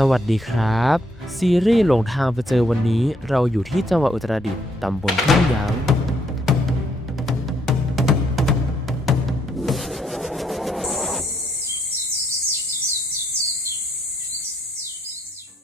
สวัสดีครับ ซีรีส์หลงทางไปเจอวันนี้ เราอยู่ที่จังหวัดอุตรดิตถ์ตำบลทุ่งยาง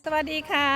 สวัสดีค่ะ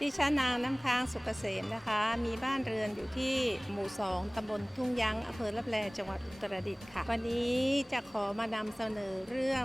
ดิฉันนางน้ำค้างสุกเกษมนะคะ มีบ้านเรือนอยู่ที่หมู่สองตำบลทุ่งยั้งอำเภอลับแลจังหวัดอุตรดิตถ์ค่ะ วันนี้จะขอมานำเสนอเรื่อง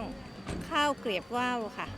ข้าวเกรียบว่าวค่ะ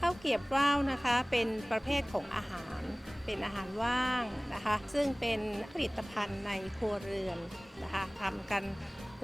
ข้าวเกียบว่าวนะคะ เป็นประเภทของอาหาร เป็นอาหารว่างนะคะ ซึ่งเป็นผลิตภัณฑ์ในครัวเรือนนะคะทำกัน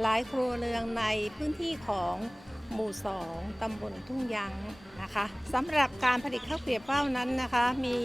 หลายครัวเรือนในพื้นที่ของหมู่สองตำบลทุ่งยังนะคะสำหรับการผลิตข้าวเกรียบว่าวนั้นนะคะ มี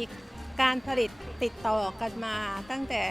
การผลิตติดต่อกันมาตั้งแต่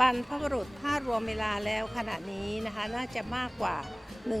บรรพบุรุษถ้ารวมเวลาแล้วขณะนี้นะคะ น่าจะมากกว่า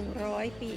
100 ปี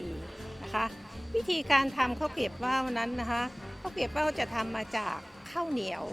นะคะ วิธีการทำข้าวเกรียบว่าวนั้นนะคะข้าวเกรียบว่าวจะทำมาจากข้าวเหนียว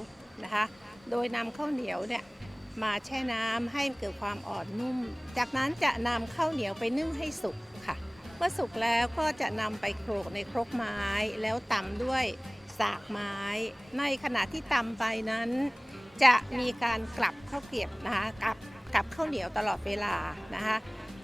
นะคะ โดยนำข้าวเหนียวเนี่ยมาแช่น้ำให้เกิดความอ่อนนุ่ม จากนั้นจะนำข้าวเหนียวไปนึ่งให้สุกค่ะเมื่อสุกแล้วก็จะนำไปโขลกในครกไม้แล้วตำด้วยสากไม้ ในขณะที่ตำไปนั้น จะมีการกลับข้าวเกรียบนะคะกลับกลับข้าวเหนียวตลอดเวลานะคะ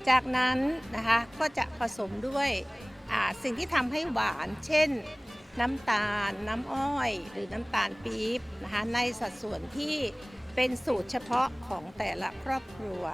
จากนั้นนะคะก็จะผสมด้วย สิ่งที่ทำให้หวาน เช่น น้ำตาล น้ำอ้อย หรือน้ำตาลปี๊บนะคะในสัดส่วนที่เป็นสูตรเฉพาะของแต่ละครอบครัว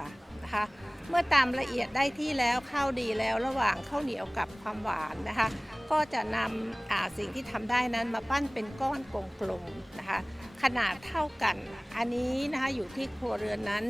นะคะเมื่อตามละเอียดได้ที่แล้วเข้าดีแล้วระหว่างข้าวเหนียวกับความหวานนะคะ ก็จะนำสิ่งที่ทำได้นั้นมาปั้นเป็นก้อนกลมๆนะคะ ขนาดเท่ากัน อันนี้นะคะอยู่ที่ครัวเรือนนั้น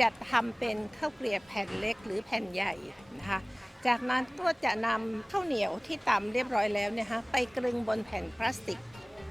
จะทำเป็นข้าวเกลียบแผ่นเล็กหรือแผ่นใหญ่นะคะ จากนั้นก็จะนำข้าวเหนียวที่ตำเรียบร้อยแล้วเนี่ยฮะไปกลึงบนแผ่นพลาสติก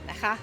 นะคะ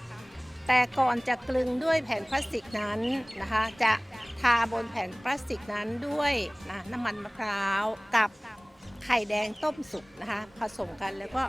แต่ก่อนจะกลึงด้วยแผ่นพลาสติกนั้นนะคะจะทาบนแผ่นพลาสติกนั้นด้วยนะน้ำมันมะพร้าวกับไข่แดงต้มสุกนะคะผสมกันแล้วก็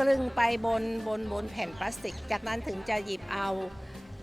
กลึงไปบนบนบนแผ่นพลาสติก จากนั้นถึงจะหยิบเอา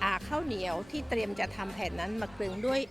อาข้าวเหนียวที่เตรียมจะทำแผ่นนั้นมากลึงด้วย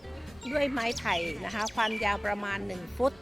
ด้วยไม้ไผ่นะคะความยาวประมาณ 1 ฟุต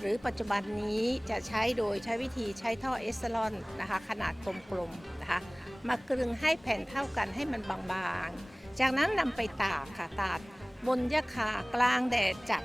หรือปัจจุบันนี้จะใช้โดยใช้วิธีใช้ท่อเอสเลอนนะคะขนาดกลมๆนะคะมากลึงให้แผ่นเท่ากันให้มันบางๆ จากนั้นนำไปตากค่ะตากบนยะคากลางแดดจัด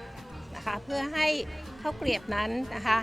นะคะเพื่อให้ข้าวเกลียบนั้นนะคะ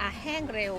อะแห้งเร็ว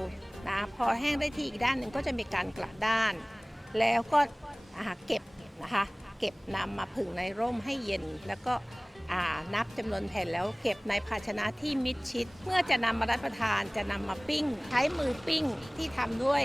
นะพอแห้งได้ที่อีกด้านหนึ่งก็จะมีการกระด้าน แล้วก็เก็บนะคะเก็บนำมาผึ่งในร่มให้เย็นแล้วก็ นับจำนวนแผ่นแล้วเก็บในภาชนะที่มิดชิด เมื่อจะนำมารับประทานจะนำมาปิ้ง ใช้มือปิ้งที่ทำด้วย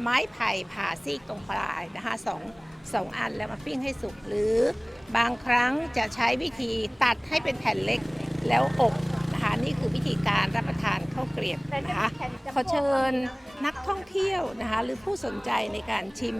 ไม้ไผ่ผ่าซีกตรงปลายนะคะสองสองอันแล้วมาปิ้งให้สุกหรือบางครั้งจะใช้วิธีตัดให้เป็นแผ่นเล็กแล้วอบนะคะนี่คือวิธีการรับประทานข้าวเกลียบนะคะขอเชิญนักท่องเที่ยวนะคะหรือผู้สนใจในการชิม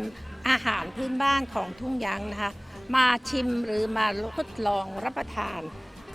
อาหารพื้นบ้านของทุ่งยางนะคะ มาชิมหรือมาทดลองรับประทาน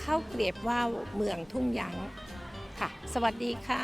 ข้าวเกลียบว่าวเมืองทุ่งยางค่ะ สวัสดีค่ะ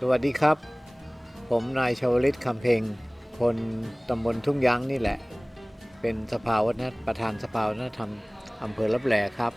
สวัสดีครับ ผมนายชาวลิตคำเพ็งคนตำบลทุ่งยางนี่แหละ เป็นสภาวัฒนประธานสภาวัฒนธรรมอำเภอลับแลครับ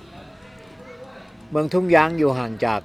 เมืองทุ่งยางอยู่ห่างจาก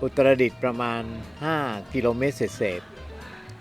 อุตรดิตถ์ประมาณ 5 กิโลเมตรเศษ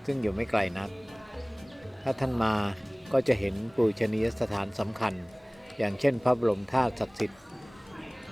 ซึ่งอยู่ไม่ไกลนัก ถ้าท่านมา ก็จะเห็นปูชนียสถานสำคัญ อย่างเช่นพระบรมธาตุศักดิ์สิทธิ์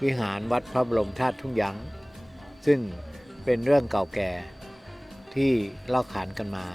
วิหารวัดพระบรมธาตุทุ่งยางซึ่งเป็นเรื่องเก่าแก่ที่เล่าขานกันมา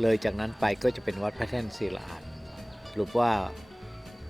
เลยจากนั้นไปก็จะเป็นวัดพระแท่นศิลาอาดสรุปว่า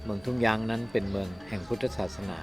เมืองทุ่งยางนั้นเป็นเมืองแห่งพุทธศาสนา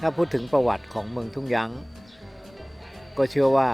ถ้าพูดถึงประวัติของเมืองทุ่งยางก็เชื่อว่า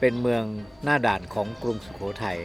เป็นเมืองหน้าด่านของกรุงสุโขทัย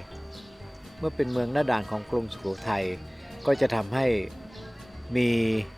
เมื่อเป็นเมืองหน้าด่านของกรุงสุโขทัยก็จะทำให้มี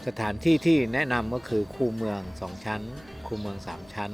สถานที่ที่แนะนำก็คือคูเมืองสองชั้น คูเมืองสามชั้น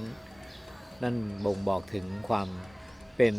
นั่นบ่งบอกถึงความเป็น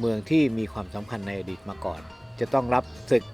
เมืองที่มีความสำคัญในอดีตมาก่อน จะต้องรับศึก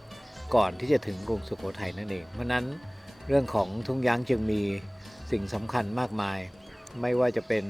ก่อนที่จะถึงกรุงสุโขทัยนั่นเอง เพราะนั้นเรื่องของทุ่งยางจึงมีสิ่งสำคัญมากมาย ไม่ว่าจะเป็น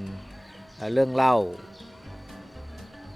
เรื่องเล่า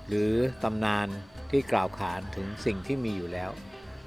หรือตำนาน ที่กล่าวขานถึงสิ่งที่มีอยู่แล้ว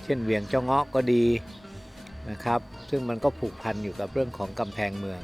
เช่นเวียงเจ้าเงาะก็ดีนะครับ ซึ่งมันก็ผูกพันอยู่กับเรื่องของกำแพงเมือง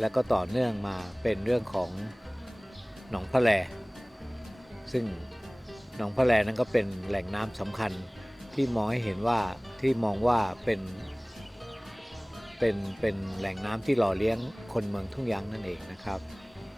แล้วก็ต่อเนื่องมาเป็นเรื่องของหนองพะแล ซึ่งหนองพะแลนั้นก็เป็นแหล่งน้ำสำคัญที่มองให้เห็นว่าที่มองว่าเป็นเป็นเป็นแหล่งน้ำที่หล่อเลี้ยงคนเมืองทุ่งยางนั่นเองนะครับ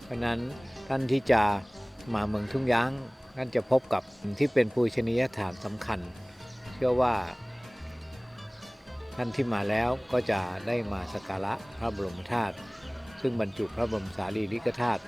เพราะนั้นท่านที่จะมาเมืองทุ่งยาง ท่านจะพบกับที่เป็นปูชนียสถานสำคัญ เชื่อว่า ท่านที่มาแล้วก็จะได้มาสักการะพระบรมธาตุซึ่งบรรจุพระบรมสารีริกธาตุ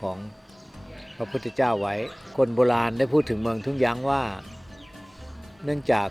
ของพระพุทธเจ้าไว้ คนโบราณได้พูดถึงเมืองทุ่งยางว่า เนื่องจาก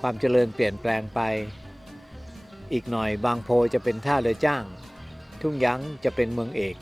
ความเจริญเปลี่ยนแปลงไป อีกหน่อยบางโพจะเป็นท่าเรือจ้าง ทุ่งยางจะเป็นเมืองเอก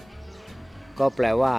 ก็แปลว่า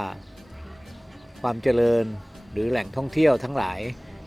ความเจริญหรือแหล่งท่องเที่ยวทั้งหลาย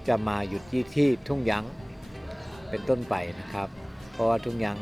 จะมาหยุดที่ที่ทุ่งยางเป็นต้นไปนะครับ เพราะว่าทุ่งยาง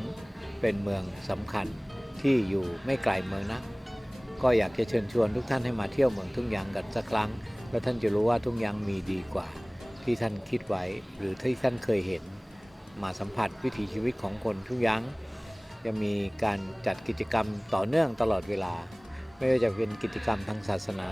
เป็นเมืองสำคัญที่อยู่ไม่ไกลเมืองนะก็อยากจะเชิญชวนทุกท่านให้มาเที่ยวเมืองทุ่งยางกันสักครั้ง แล้วท่านจะรู้ว่าทุ่งยางมีดีกว่า ที่ท่านคิดไว้หรือที่ท่านเคยเห็น มาสัมผัสวิถีชีวิตของคนทุ่งยางจะมีการจัดกิจกรรมต่อเนื่องตลอดเวลา ไม่ว่าจะเป็นกิจกรรมทางศาสนา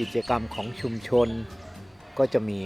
กิจกรรมของชุมชน ก็จะมี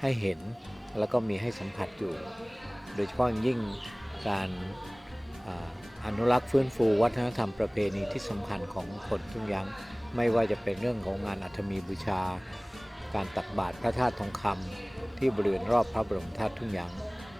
ให้เห็นแล้วก็มีให้สัมผัสอยู่ โดยเฉพาะยิ่งการอนุรักษ์ฟื้นฟูวัฒนธรรมประเพณีที่สำคัญของคนทุ่งยางไม่ว่าจะเป็นเรื่องของงานอัฐมีบูชา การตักบาตรพระธาตุทองคำที่บริเวณรอบพระบรมธาตุทุ่งยาง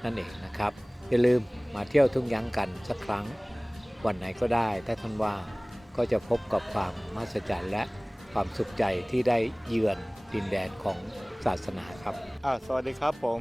นั่นเองนะครับ อย่าลืมมาเที่ยวทุ่งยางกันสักครั้งวันไหนก็ได้ถ้าท่านว่างก็จะพบกับความมหัศจรรย์และ ความสุขใจที่ได้เยือนดินแดนของศาสนาครับ สวัสดีครับผม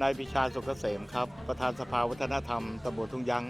นายปิชาสุกเกษมครับ ประธานสภาวัฒนธรรมตำบลทุ่งยั้ง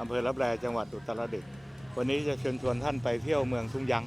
อำเภอรับแลจังหวัดอุตรดิตถ์วันนี้จะเชิญชวนท่านไปเที่ยวเมืองทุ่งยั้ง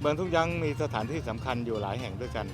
เมืองทุ่งยั้งมีสถานที่สำคัญอยู่หลายแห่งด้วยกัน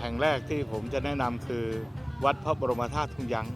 แห่งแรกที่ผมจะแนะนำคือ วัดพระบรมธาตุทุ่งยั้ง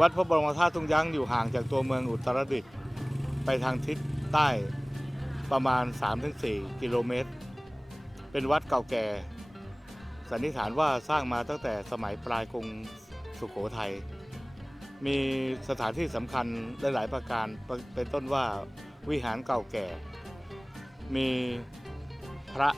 วัดพระบรมธาตุทุ่งยั้งอยู่ห่างจากตัวเมืองอุตรดิตถ์ไปทางทิศใต้ ประมาณ 3-4 กิโลเมตร เป็นวัดเก่าแก่ สันนิษฐานว่าสร้างมาตั้งแต่สมัยปลายกรุงสุขโขทัย มีสถานที่สำคัญหลาย ๆ ประการ เป็นต้นว่าวิหารเก่าแก่ มีพระ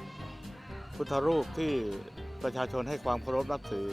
พุทธรูปที่ประชาชนให้ความเคารพนับถือ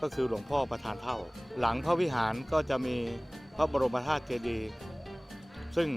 ก็คือหลวงพ่อประธานเท่า หลังพระวิหารก็จะมีพระบรมธาตุเจดีย์ซึ่ง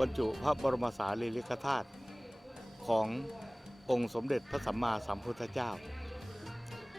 บรรจุพระบรมสารีริกธาตุขององค์สมเด็จพระสัมมาสัมพุทธเจ้า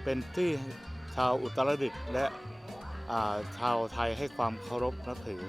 เป็นที่ชาวอุตรดิตถ์และาชาวไทยให้ความเคารพนับถือ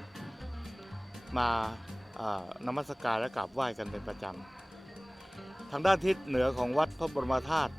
มาอานมัสการและกราบไหว้กันเป็นประจำ ทางด้านทิศเหนือของวัดพระบรมธาตุ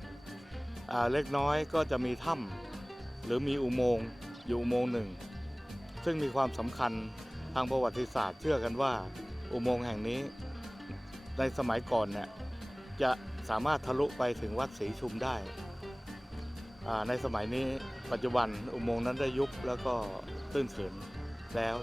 เล็กน้อยก็จะมีถ้ำหรือมีอุโมงค์อยู่อุโมงค์หนึ่ง ซึ่งมีความสำคัญทางประวัติศาสตร์เชื่อกันว่า อุโมงค์แห่งนี้ ในสมัยก่อนเนี่ยจะสามารถทะลุไปถึงวัดศรีชุมได้ ในสมัยนี้ปัจจุบันอุโมงค์นั้นได้ยุบแล้วก็ตื้นเขินแล้ว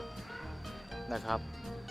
นะครับ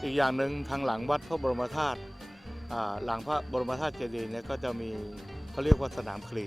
อีกอย่างหนึ่งทางหลังวัดพระบรมธาตุหลังพระบรมธาตุเจดีย์เนี่ยก็จะมีเขาเรียกว่าสนามคลี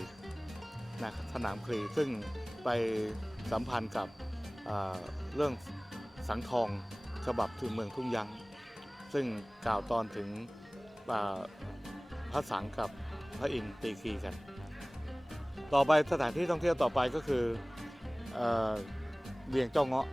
นะสนามคลีซึ่งไปสัมพันธ์กับเรื่องสังทองฉบับถึงเมืองทุ่งยัง ซึ่งกล่าวตอนถึงพระสังกับพระอินทร์ตีคีกัน ต่อไปสถานที่ท่องเที่ยวต่อไปก็คือเอเวียงเจ้าเงาะ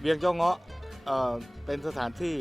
เวียงเจ้าเงาะเเป็นสถานที่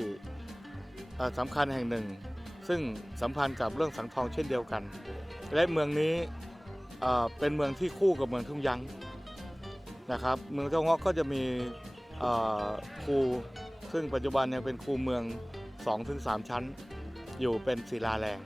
สำคัญแห่งหนึ่ง ซึ่งสัมพันธ์กับเรื่องสังทองเช่นเดียวกัน และเมืองนี้เอ่อเป็นเมืองที่คู่กับเมืองทุ่งยังนะครับ เมืองเจ้าเงาะก็จะมีเอ่อคู ซึ่งปัจจุบันยังเป็นคูเมือง 2-3 ชั้น อยู่เป็นศิลาแรง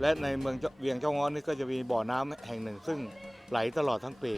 และในเมืองเวียงเจ้าง้อนี่ก็จะมีบ่อน้ำแห่งหนึ่ง ซึ่งไหลตลอดทั้งปี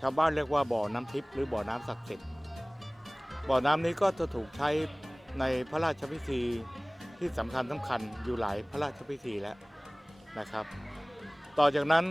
ชาวบ้านเรียกว่าบ่อน้ำทิพย์หรือบ่อน้ำศักดิ์สิทธิ์บ่อน้ำนี้ก็จะถูกใช้ในพระราชพิธีที่สำคัญสำคัญอยู่หลายพระราชพิธีแล้วนะครับ ต่อจากนั้น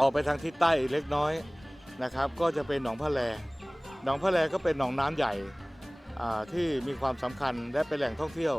ออกไปทางทิศใต้อีกเล็กน้อยนะครับ ก็จะเป็นหนองพระแลหนองพระแลก็เป็นหนองน้ำใหญ่ ที่มีความสำคัญและเป็นแหล่งท่องเที่ยว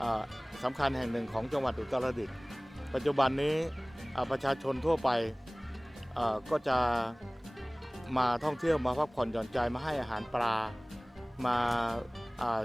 อ่าสำคัญแห่งหนึ่งของจังหวัดอุตรดิตถ์ปัจจุบันนี้ประชาชนทั่วไปก็จะมาท่องเที่ยวมาพักผ่อนหย่อนใจมาให้อาหารปลามาา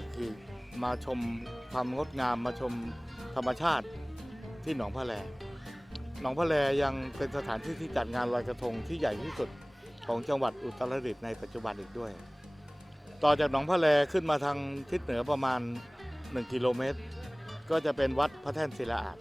มาชมความงดงามมาชมธรรมชาติที่หนองพะแล หนองพะแลยังเป็นสถานที่ที่จัดงานลอยกระทงที่ใหญ่ที่สุดของจังหวัดอุตรดิตถ์ในปัจจุบันอีกด้วย ต่อจากหนองพระแลขึ้นมาทางทิศเหนือประมาณ 1 กิโลเมตร ก็จะเป็นวัดพระแท่นศิลาอาด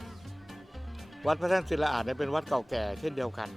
วัดพระแท่นศิลาอาดเนี่ยเป็นวัดเก่าแก่เช่นเดียวกัน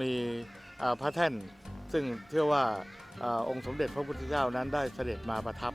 มีพระแท่นซึ่งเชื่อว่าอองค์สมเด็จพระพุทธเจ้านั้นได้เสด็จมาประทับ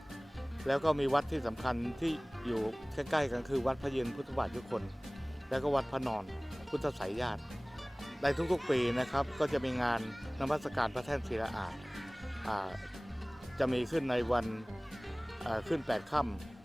แล้วก็มีวัดที่สำคัญที่อยู่ใกล้ๆกันคือ วัดพระเยืนพุทธบาทยุคน แล้วก็วัดพระนอนพุทธสายญาติในทุกๆปีนะครับก็จะมีงานนมัสการพระแท่นศิลาอาด จะมีขึ้นในวันขึ้น 8 ค่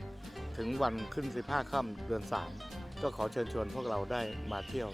ำถึงวันขึ้น 15 ค่ำเดือน 3 ก็ขอเชิญชวนพวกเราได้มาเที่ยว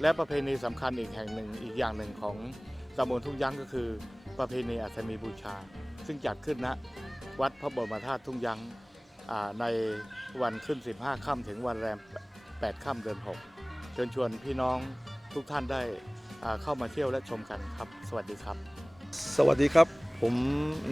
และประเพณีสำคัญอีกแห่งหนึ่งอีกอย่างหนึ่งของตำบลทุ่งยั้งก็คือประเพณีอัศมีบูชา ซึ่งจัดขึ้นณวัดพระบรมธาตุทุ่งยั้งในวันขึ้น 15 ค่ำถึงวันแรม 8 ค่ำเดือน 6 เชิญชวนพี่น้องทุกท่านได้เข้ามาเที่ยวและชมกันครับ สวัสดีครับ สวัสดีครับ ผม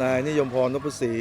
นายนิยมพรนพศรี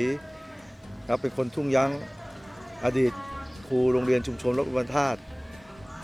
ครับเป็นคนทุ่งยั้งอดีตครูโรงเรียนชุมชนรถบรรทาตุ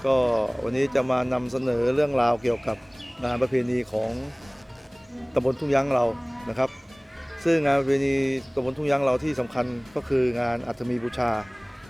ก็วันนี้จะมานำเสนอเรื่องราวเกี่ยวกับงานประเพณีของตำบลทุ่งยั้งเรานะครับ ซึ่งงานประเพณีตำบลทุ่งยั้งเราที่สำคัญก็คืองานอัฐมีบูชา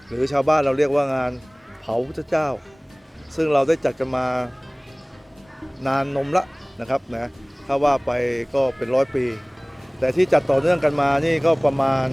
หรือชาวบ้านเราเรียกว่างานเผาพุทธเจ้า ซึ่งเราได้จัดกันมานานนมละนะครับนะถ้าว่าไปก็เป็นร้อยปี แต่ที่จัดต่อเนื่องกันมานี่ก็ประมาณ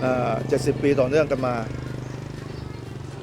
เอ่อ70ปีต่อเนื่องกันมา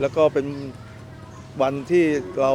แล้วก็เป็นวันที่เรา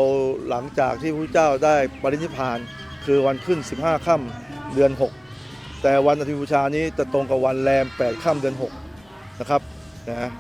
หลังจากที่พระเจ้าได้ปรินิพานคือวันขึ้น 15ค่ำเดือน 6 แต่วันอธิบูชานี้จะตรงกับวันแรม 8ค่ำเดือน 6 นะครับนะ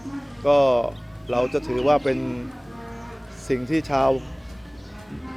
ก็เราจะถือว่าเป็นสิ่งที่ชาว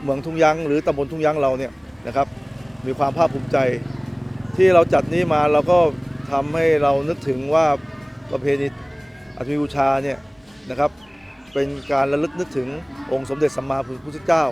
เมืองทุ่งยั้งหรือตำบลทุ่งยั้งเราเนี่ยนะครับมีความภาคภูมิใจ ที่เราจัดนี้มาเราก็ทำให้เรานึกถึงว่าประเพณีอภิบูชาเนี่ยนะครับ เป็นการระลึกนึกถึงองค์สมเด็จสัมมาสัมพุทธเจ้า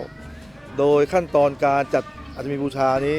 โดยขั้นตอนการจัดอภิบูชานี้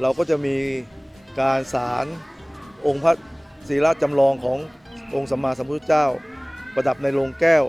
เราก็จะมีการสารองค์พระศีลจำลองขององค์สัมมาสัมพุทธเจ้า ประดับในโลงแก้ว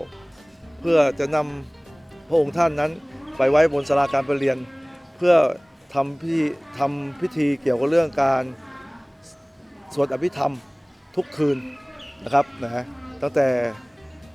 เพื่อจะนำพระองค์ท่านนั้นไปไว้บนศาลาการประเรียน เพื่อ ทำพิธีทำพิธีเกี่ยวกับเรื่องการสวดอภิธรรมทุกคืนนะครับนะฮะตั้งแต่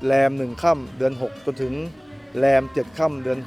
แรมหนึ่งค่ำเดือน 6 จนถึงแรมเจ็ดค่ำเดือน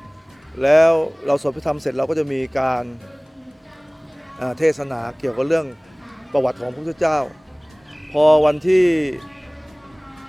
6 แล้วเราสวดอภิธรรมเสร็จเราก็จะมีการเทศนาเกี่ยวกับเรื่องประวัติของพระพุทธเจ้า พอวันที่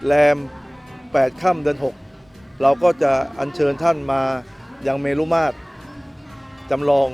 แรม8ค่ำเดือน 6 เราก็จะอัญเชิญท่านมายังเมรุมาตร จำลอง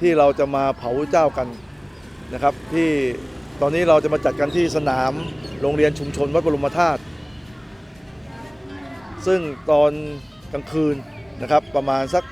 ที่เราจะมาเผาเจ้ากันนะครับ ที่ตอนนี้เราจะมาจัดกันที่สนามโรงเรียนชุมชนวัดบรมธาตุซึ่งตอนกลางคืนนะครับประมาณสัก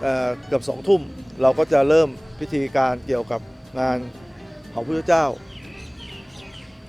เเกือบสองทุ่มเราก็จะเริ่มพิธีการเกี่ยวกับงานเผาพระเจ้า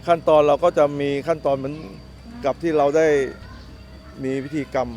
ขั้นตอนเราก็จะมีขั้นตอนเหมือนกับที่เราได้มีพิธีกรรม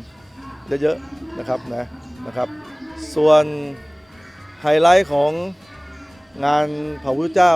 เยอะๆนะครับนะนะครับ ส่วนไฮไลท์ของงานเผาพระเจ้า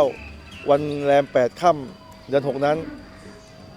วันแรม 8 ค่ำเดือน 6 นั้น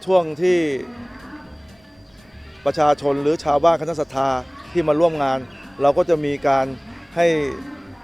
ช่วงที่ประชาชนหรือชาวบ้านคณะศรัทธาที่มาร่วมงาน เราก็จะมีการให้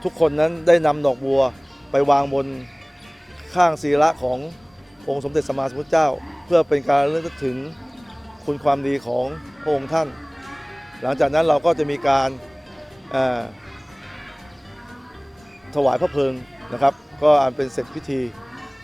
ทุกคนนั้นได้นำดอกบัวไปวางบนข้างศีระขององค์สมเด็จสมมาสมพุทธเจ้า เพื่อเป็นการระลึกถึงคุณความดีของพระองค์ท่าน หลังจากนั้นเราก็จะมีการ ถวายพระเพลิงนะครับ ก็อันเป็นเสร็จพิธี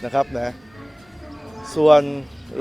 นะครับนะส่วน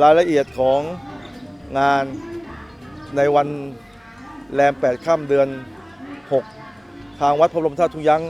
รายละเอียดของงานในวันแรม8ค่ำเดือน 6 ทางวัดพระบรมธาตุทุ่งยั้ง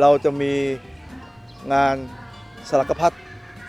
เราจะมีงานสลักพัด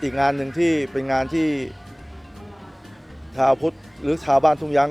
อีกงานหนึ่งที่เป็นงานที่ชาวพุทธหรือชาวบ้านทุ่งยั้ง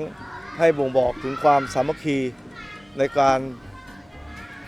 ให้บ่งบอกถึงความสามัคคีในการ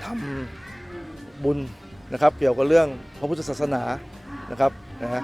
ทำบุญนะครับ เกี่ยวกับเรื่องพระพุทธศาสนานะครับนะฮะ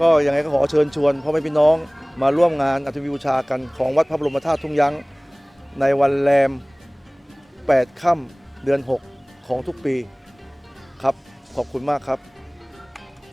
ก็ยังไงก็ขอเชิญชวนพ่อแม่พี่น้องมาร่วมงานอัฐวิบูชากันของวัดพระบรมธาตุทุ่งยั้งในวันแรม 8 ค่ำเดือน 6 ของทุกปีครับ ขอบคุณมากครับ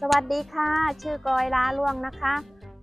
สวัสดีค่ะ ชื่อกอยล้าล่วงนะคะ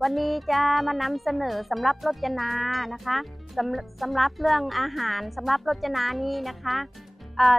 วันนี้จะมานำเสนอสำหรับรจนานะคะสำสำหรับเรื่องอาหารสำหรับรจนานี้นะคะเอ่อ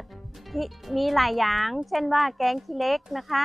มีหลายอย่าง เช่นว่าแกงขี้เล็กนะคะ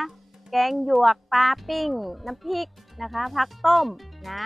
แกงหยวกปลาปิ้ง น้ำพริกนะคะผักต้มนะ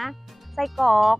ไส้กรอก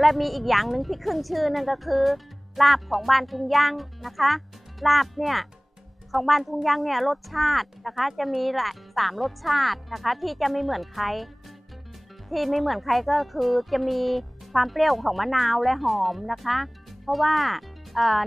และมีอีกอย่างหนึ่งที่ขึ้นชื่อนั่นก็คือ ลาบของบ้านทุ่งย่างนะคะ ลาบเนี่ยของบ้านทุ่งย่างเนี่ยรสชาตินะคะจะมีหลายสามรสชาตินะคะ ที่จะไม่เหมือนใคร ที่ไม่เหมือนใครก็คือจะมีความเปรี้ยวของมะนาวและหอมนะคะ เพราะว่า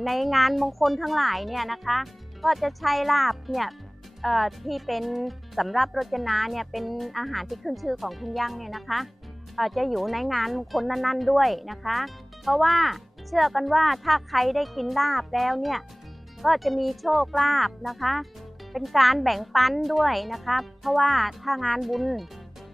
ในงานมงคลทั้งหลายเนี่ยนะคะ ก็จะใช้ลาบเนี่ยที่เป็นสำหรับรจนาเนี่ยเป็นอาหารที่ขึ้นชื่อของทุ่งย่างเนี่ยนะคะจะอยู่ในงานคลนั้นๆด้วยนะคะ เพราะว่าเชื่อกันว่าถ้าใครได้กินลาบแล้วเนี่ยก็จะมีโชคลาภนะคะ เป็นการแบ่งปันด้วยนะคะ เพราะว่าถ้างานบุญ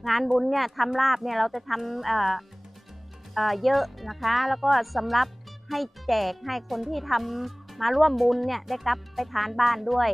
งานบุญเนี่ยทำลาบเนี่ยเราจะทำเเเยอะนะคะ แล้วก็สำหรับให้แจกให้คนที่ทำ มาร่วมบุญเนี่ยได้กลับไปทานบ้านด้วย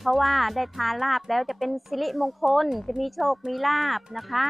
เพราะว่าได้ทานลาบแล้วจะเป็นสิริมงคลจะมีโชคมีลาบนะคะ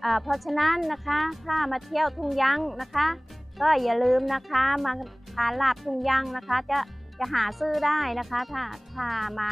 เอ่อเพราะฉะนั้นนะคะถ้ามาเที่ยวทุ่งยังนะคะ ก็อย่าลืมนะคะมาทานลาบทุ่งยังนะคะ จะจะหาซื้อได้นะคะถ้าถ้ามา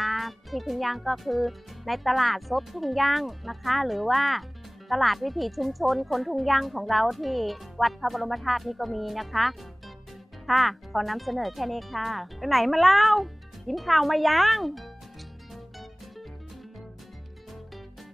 ที่ทุ่งยังก็คือในตลาดสดทุ่งยังนะคะ หรือว่าตลาดวิถีชุมชนคนทุ่งย่างของเราที่วัดพระบรมธาตุนี่ก็มีนะคะ ค่ะ ขอนำเสนอแค่นี้ค่ะไปไหนมาเล่ากินข้าวมายัง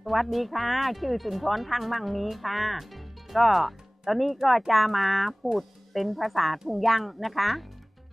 สวัสดีค่ะ ชื่อสุนทรพังมั่งมีค่ะ ก็ตอนนี้ก็จะมาพูดเป็นภาษาทุ่งย่างนะคะ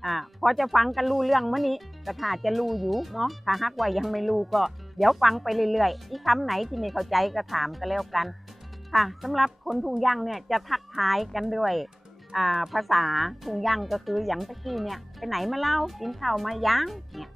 อ่าพอจะฟังกันรู้เรื่องมื่อนี้ก็ถ้าจะรู้อยู่เนาะถ้าหากว่ายังไม่รู้ก็เดี๋ยวฟังไปเรื่อยๆอีกคำไหนที่ไม่เข้าใจก็ถามกันแล้วกัน ค่ะสำหรับคนทุ่งย่างเนี่ยจะทักทายกันด้วย ภาษาทุ่งย่างก็คืออย่างตะกี้เนี่ยไปไหนมาเล่ากินข้าวมายังเนี่ย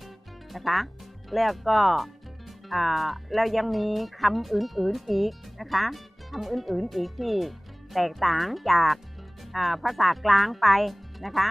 นะคะแล้วก็แล้วยังมีคำอื่นๆอีกนะคะคำอื่นๆอีกที่แตกต่างจากาภาษากลางไปนะคะ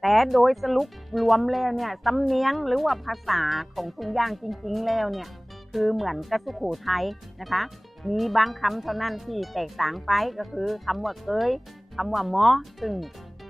แต่โดยสรุปรวมแล้วเนี่ยสำเนียงหรือว่าภาษาของทุ่งย่างจริง ๆ แล้วเนี่ยคือเหมือนกับสุโขทัยนะคะ มีบางคำเท่านั้นที่แตกต่างไปก็คือคำว่าเกย คำว่ามอซึ่ง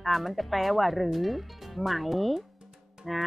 อ่ามันจะแปลว่าหรือไหมนะ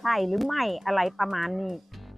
ใช่หรือไม่อะไรประมาณนี้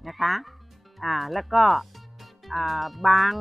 นะคะอ่าแล้วก็อ่าบาง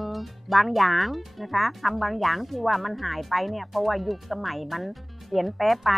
บางอย่างนะคะคำบางอย่างที่ว่ามันหายไปเนี่ยเพราะว่ายุคสมัยมันเปลี่ยนแปลไป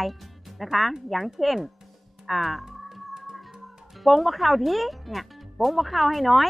นะคะอย่างเช่นอ่าโปงมะข้าวทีเนี่ยโปงมะข้าวให้น้อย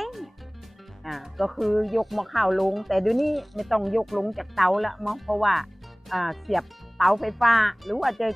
อ่าก็คือยกม้อข้าวลง แต่เดี๋ยวนี้ไม่ต้องยกลงจากเตาล้วมั้งเพราะว่า เสียบเตาไฟฟ้า หรือว่าจะ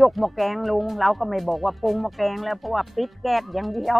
ยกหม้อแกงลุง เราก็ไม่บอกว่าปรุงหม้อแกงแล้วเพราะว่าปิดแก๊สอย่างเดียว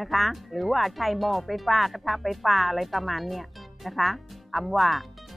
นะคะ หรือว่าใช้หม้อไฟฟ้ากระทะไฟฟ้าอะไรประมาณเนี้ยนะคะคำว่า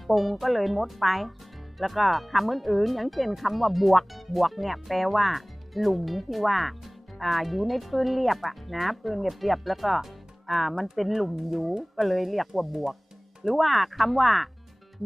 ปรุงก็เลยมดไป แล้วก็คำอื่นๆ อย่างเช่นคำว่าบวกบวกเนี่ยแปลว่า หลุมที่ว่าออยู่ในพื้นเรียบอะนะพื้นเรียบๆแล้วก็มันเป็นหลุมอยู่ก็เลยเรียกว่าบวก หรือว่าคำว่า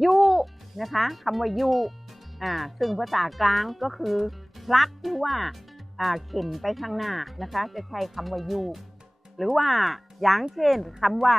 ยู นะคะคำว่ายูอ่าซึ่งภาษากลางก็คือพลักที่ว่าอ่าเข็นไปข้างหน้านะคะ จะใช้คำว่ายูหรือว่าอย่างเช่นคำว่า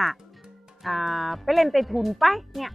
อ่าไปเล่นไปทุนไปเนี่ย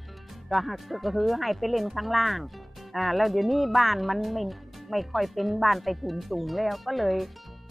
ก็ก็คือให้ไปเล่นข้างล่างอ่าแล้วเดี๋ยวนี้บ้านมันไม่ไม่ค่อยเป็นบ้านไปทุนสูงแล้วก็เลย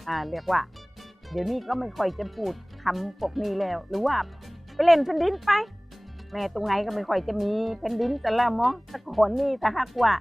อ่าเรียกว่า เดี๋ยวนี้ก็ไม่ค่อยจะพูดคำพวกนี้แล้ว หรือว่าไปเล่นแผ่นดินไป แม่ตรงไหนก็ไม่ค่อยจะมีแผ่นดินแต่ละมอแต่ก่อนนี่ถ้าหากว่า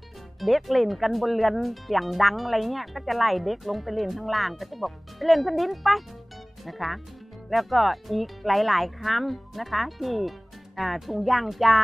เด็กเล่นกันบนเรือนเสียงดังอะไรเงี้ยก็จะไล่เด็กลงไปเล่นข้างล่าง ก็จะบอกไปเล่นแผ่นดินไปนะคะ แล้วก็อีกหลายๆคำนะคะ ที่อ่าทุ่งย่างจะ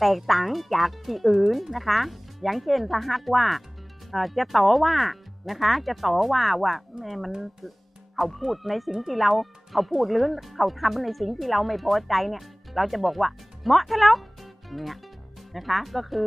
แตกต่างจากที่อื่นนะคะ อย่างเช่นถ้าหากว่าจะต่อว่านะคะ จะต่อว่าว่าแม่มัน เขาพูดในสิ่งที่เราเขาพูดหรือเขาทำในสิ่งที่เราไม่พอใจเนี่ย เราจะบอกว่าเหมาะกับเราเนี่ยนะคะก็คือ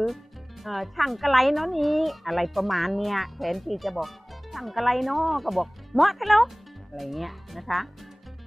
อช่างกระไรเนาะนี้อะไรประมาณเนี้ยแทนที่จะบอกช่างกระไรเนาะก็บอกเหมาะกับเราอะไรเงี้ยนะคะ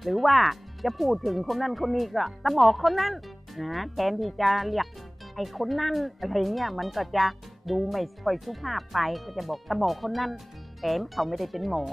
หรือว่าจะพูดถึงคนนั้นคนนี้ก็ตะหมอคนนั้นนะแทนที่จะเรียกไอ้คนนั้นอะไรเงี้ยมันก็จะดูไม่ค่อยสุภาพไปก็จะบอกตะหมอคนนั้นแต่เขาไม่ได้เป็นหมอ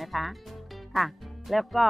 นะคะ ค่ะ แล้วก็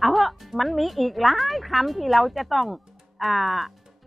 เอาเถอะมันมีอีกหลายคำที่เราจะต้องอ่า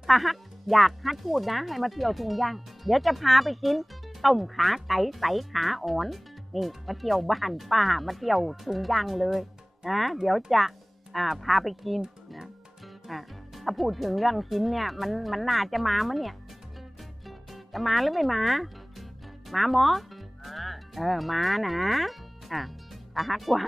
ถ้าฮักอยากฮัดพูดนะ ให้มาเที่ยวทุ่งย่าง เดี๋ยวจะพาไปกินต้มขาไก่ใสขาอ่อน นี่มาเที่ยวบ้านป้ามาเที่ยวทุ่งย่างเลยนะเดี๋ยวจะอ่าพาไปกินนะอ่าถ้าพูดถึงเรื่องกินเนี่ย มันมันน่าจะมามั้ยเนี่ย จะมาหรือไม่มา มาหมอเออมานะอะถ้าหากว่า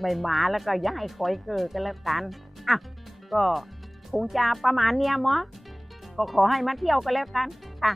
ไม่มาแล้วก็ย่าให้คอยเกิดกันแล้วกันอะก็คงจะประมาณเนี้ยหมอก็ขอให้มาเที่ยวกันแล้วกันค่ะ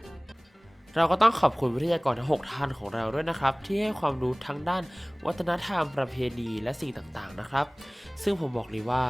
เราก็ต้องขอบคุณวิทยากรทั้ง 6 ท่านของเราด้วยนะครับ ที่ให้ความรู้ทั้งด้านวัฒนธรรมประเพณีและสิ่งต่างๆนะครับ ซึ่งผมบอกเลยว่า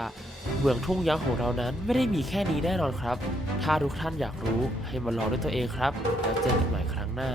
เมืองทุ่งยั้งของเรานั้นไม่ได้มีแค่นี้แน่นอนครับ ถ้าทุกท่านอยากรู้ให้มาลองด้วยตัวเองครับ แล้วเจอกันใหม่ครั้งหน้า